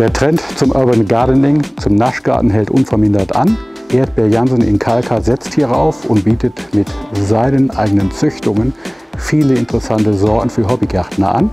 Der Trend zum Urban Gardening, zum Naschgarten hält unvermindert an. Erdbeer Jansen in Kalka setzt hierauf und bietet mit seinen eigenen Züchtungen viele interessante Sorten für Hobbygärtner an.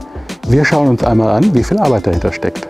Wir schauen uns einmal an, wie viel Arbeit dahinter steckt.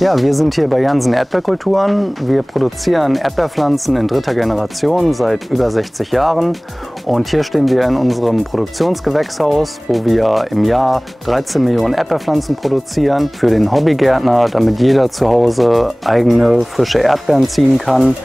Ja, wir sind hier bei Jansen Erdbeerkulturen. Wir produzieren Erdbeerpflanzen in dritter Generation seit über 60 Jahren. Und hier stehen wir in unserem Produktionsgewächshaus, wo wir im Jahr 13 Millionen Erdbeerpflanzen produzieren für den Hobbygärtner, damit jeder zu Hause eigene frische Erdbeeren ziehen kann.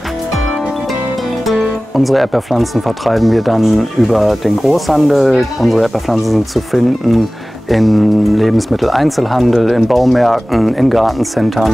Unsere Erdbeerpflanzen vertreiben wir dann über den Großhandel. Unsere Erdbeerpflanzen sind zu finden in Lebensmitteleinzelhandel, in Baumärkten, in Gartencentern.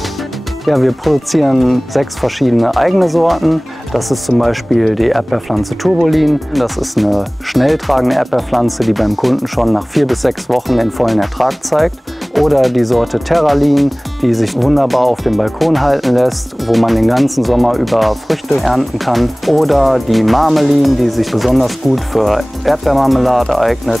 Ja, wir produzieren sechs verschiedene eigene Sorten. Das ist zum Beispiel die Erdbeerpflanze Turbolin. Das ist eine schnell tragende Erdbeerpflanze, die beim Kunden schon nach vier bis sechs Wochen den vollen Ertrag zeigt. Oder die Sorte Terralin, die sich wunderbar auf dem Balkon halten lässt, wo man den ganzen Sommer über Früchte ernten kann. Oder die Marmelin, die sich besonders gut für Erdbeermarmelade eignet.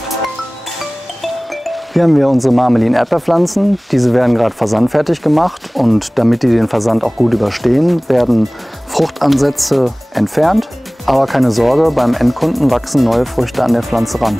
Hier haben wir unsere Marmelin-Erdbeerpflanzen. Diese werden gerade versandfertig gemacht und damit die den Versand auch gut überstehen, werden Fruchtansätze entfernt. Aber keine Sorge, beim Endkunden wachsen neue Früchte an der Pflanze ran.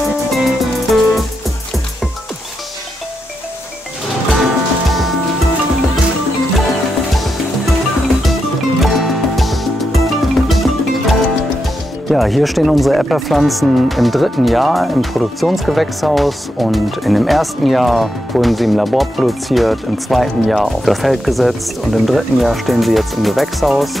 Ja, hier stehen unsere Erdbeerpflanzen im dritten Jahr im Produktionsgewächshaus und in dem ersten Jahr wurden sie im Labor produziert, im zweiten Jahr auf das Feld gesetzt und im dritten Jahr stehen sie jetzt im Gewächshaus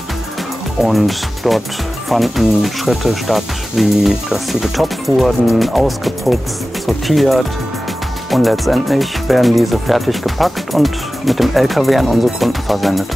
und dort fanden Schritte statt, wie dass sie getopft wurden, ausgeputzt, sortiert und letztendlich werden diese fertig gepackt und mit dem LKW an unsere Kunden versendet.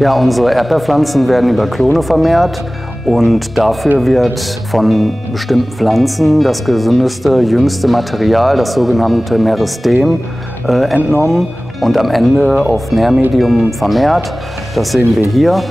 Ja, unsere Erdbeerpflanzen werden über Klone vermehrt und dafür wird von bestimmten Pflanzen das gesündeste, jüngste Material, das sogenannte Meristem, äh, entnommen und am Ende auf Nährmedium vermehrt. Das sehen wir hier.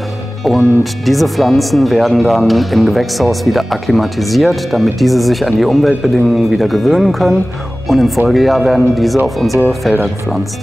Und diese Pflanzen werden dann im Gewächshaus wieder akklimatisiert, damit diese sich an die Umweltbedingungen wieder gewöhnen können. Und im Folgejahr werden diese auf unsere Felder gepflanzt.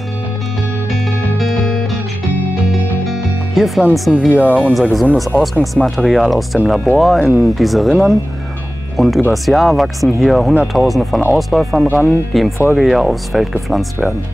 Hier pflanzen wir unser gesundes Ausgangsmaterial aus dem Labor in diese Rinnen und übers Jahr wachsen hier Hunderttausende von Ausläufern ran, die im Folgejahr aufs Feld gepflanzt werden.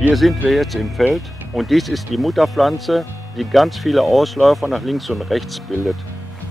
Hier sind wir jetzt im Feld und dies ist die Mutterpflanze, die ganz viele Ausläufer nach links und rechts bildet.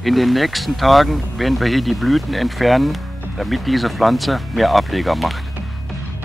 In den nächsten Tagen werden wir hier die Blüten entfernen, damit diese Pflanze mehr Ableger macht.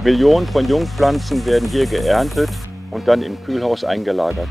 Millionen von Jungpflanzen werden hier geerntet und dann im Kühlhaus eingelagert.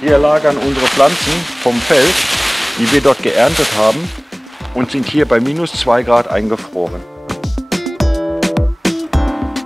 Hier lagern unsere Pflanzen vom Feld, die wir dort geerntet haben, und sind hier bei minus 2 Grad eingefroren.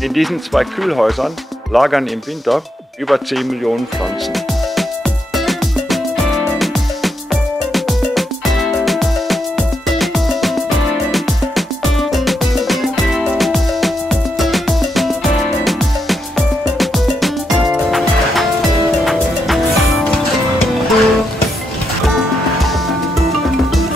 In diesen zwei Kühlhäusern lagern im Winter über 10 Millionen Pflanzen.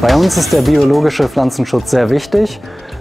Bei uns ist der biologische Pflanzenschutz sehr wichtig.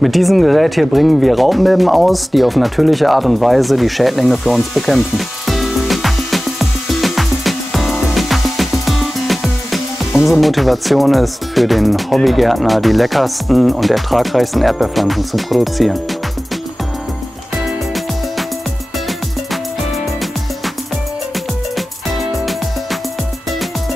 Mit diesem Gerät hier bringen wir Raubmilben aus, die auf natürliche Art und Weise die Schädlinge für uns bekämpfen. Unsere Motivation ist, für den Hobbygärtner die leckersten und ertragreichsten Erdbeerpflanzen zu produzieren.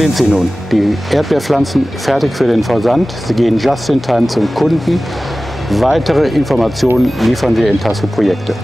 Sind sie nun, die Erdbeerpflanzen fertig für den Versand. Sie gehen just in time zum Kunden. Weitere Informationen liefern wir in Tasso Projekte.